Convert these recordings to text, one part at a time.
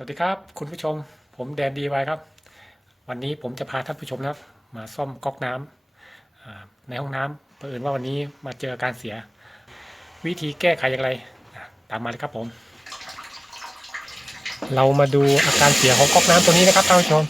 สวัสดีครับ คุณผู้ชม ผมแดนดีไวครับ วันนี้ผมจะพาท่านผู้ชมนะครับ มาซ่อมก๊อกน้ำอ่าในห้องน้ำเผอิญว่าวันนี้มาเจอการเสีย วิธีแก้ไขอย่างไร ตามมาเลยครับผม เรามาดูอาการเสียของก๊อกน้ำตัวนี้นะครับท่านผู้ชม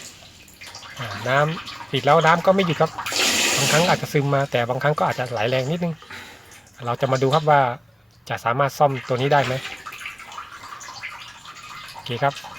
น้ำปิดแล้วน้ำก็ไม่หยุดครับบางครั้งอาจจะซึมมาแต่บางครั้งก็อาจจะไหลแรงนิดนึง เราจะมาดูครับว่าจะสามารถซ่อมตัวนี้ได้ไหมโอเคครับ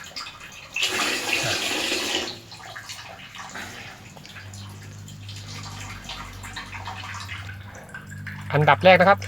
อันดับแรกนะครับ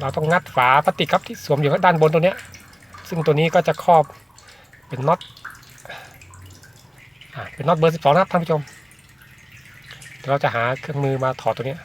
เราต้องงัดฝาพลาสติกครับที่สวมอยู่ด้านบนตัวนี้ซึ่งตัวนี้ก็จะครอบเป็นน็อตเป็นน็อตเบอร์ 12 นะครับท่านผู้ชมเดี๋ยวเราจะหาเครื่องมือมาถอดตัวนี้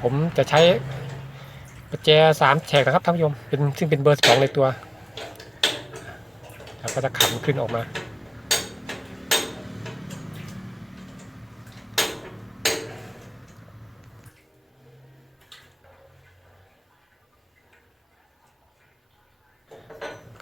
ผมจะใช้ประแจสามแฉกนะครับท่านผู้ชมเป็นซึ่งเป็นเบอร์ 12เลยตัว แล้วก็จะขันขึ้นออกมา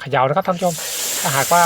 ขย่านะครับท่านผู้ชม ถ้าหากว่า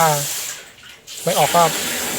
ไม่ออกก็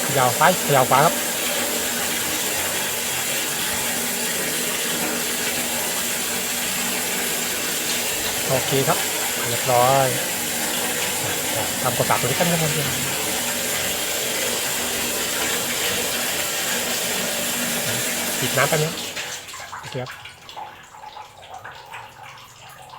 ขย่าซ้ายขย่าขวาครับโอเคครับเรียบร้อยทำกดสามตัวนี้กันนะครับท่านผู้ชมปิดน้ำไปบนี้โอเคครับ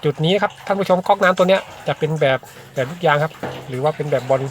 จุดนี้ครับท่านผู้ชมก๊อกน้ำตัวเนี้ยจะเป็นแบบแบบลูกยางครับ หรือว่าเป็นแบบบอล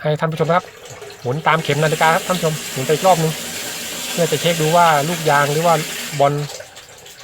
ให้ท่านผู้ชมครับ หมุนตามเข็มนาฬิกาครับท่านผู้ชมหมุนไปรอบนึงเพื่อจะเช็คดูว่าลูกยางหรือว่าบอล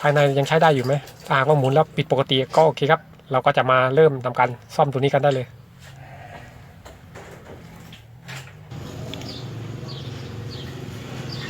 ภายในยังใช้ได้อยู่ไหมถ้าหากว่าหมุนแล้วปิดปกติก็โอเคครับ เราก็จะมาเริ่มทำการซ่อมตัวนี้กันได้เลย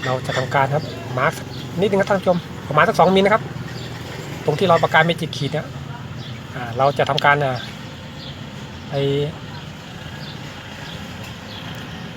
เราจะทำการครับมาร์กนิดนึงครับท่านผู้ชมประมาณสักสองมิลนะครับ ตรงที่เราประกายเมจิกขีดเนี่ยเราจะทำการไป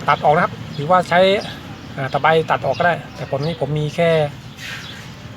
ตัดออกนะครับ หรือว่าใช้ตะไบตัดออกก็ได้ แต่ผมนี่ผมมีแค่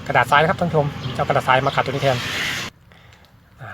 กระดาษทรายนะครับท่านผู้ชมจะเอากระดาษทรายมาขัดตัวนี้แทน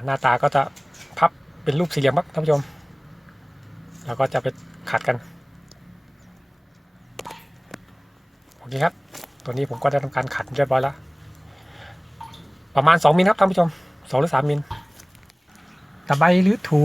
หน้าตาก็จะพับเป็นรูปสี่เหลี่ยมครับท่านผู้ชมเราก็จะไปขัดกัน โอเคครับ ตัวนี้ผมก็ได้ทำการขัดเรียบร้อยแล้ว ประมาณ 2มิลครับท่านผู้ชม2หรือ3มิลตะไบหรือถู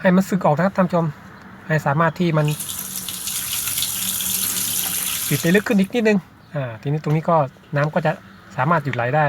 ให้มันสึกออกนะครับท่านผู้ชม ให้สามารถที่มันปิดไปลึกขึ้นอีกนิดนึง อ่า ทีนี้ตรงนี้ก็น้ำก็จะสามารถหยุดไหลได้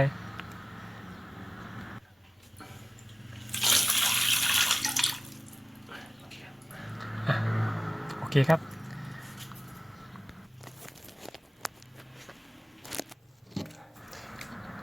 โอเคครับ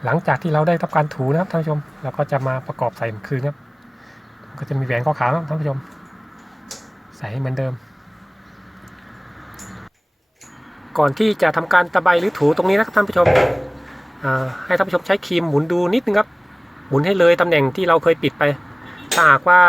หลังจากที่เราได้ทำการถูนะครับท่านผู้ชม เราก็จะมาประกอบใส่คืนครับ ก็จะมีแหวนข้อขาวนะครับท่านผู้ชม ใส่ให้เหมือนเดิม ก่อนที่จะทำการตะไบหรือถูตรงนี้นะครับท่านผู้ชมให้ท่านผู้ชมใช้ครีมหมุนดูนิดนึงครับ หมุนให้เลยตำแหน่งที่เราเคยปิดไป ถ้าหากว่า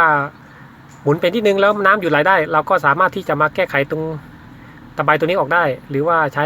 หมุนเป็นที่นึงแล้วน้ำหยุดไหลได้ เราก็สามารถที่จะมาแก้ไขตรงตะไบตัวนี้ออกได้ หรือว่าใช้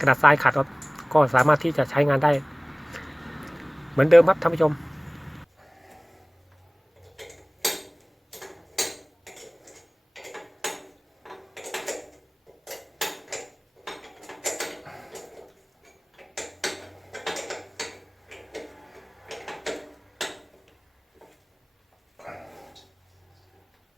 กระดาษทรายขัดก็สามารถที่จะใช้งานได้ เหมือนเดิมครับท่านผู้ชม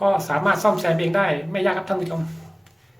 ก็สามารถซ่อมแซมเองได้ไม่ยากครับท่านผู้ชม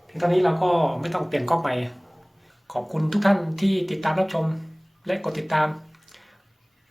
ถึงตอนนี้เราก็ไม่ต้องเปลี่ยนก๊อกใหม่ขอบคุณทุกท่านที่ติดตามรับชมและกดติดตาม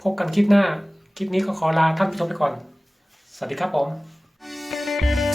พบกันคลิปหน้า คลิปนี้ก็ขอลาท่านผู้ชมไปก่อน สวัสดีครับผม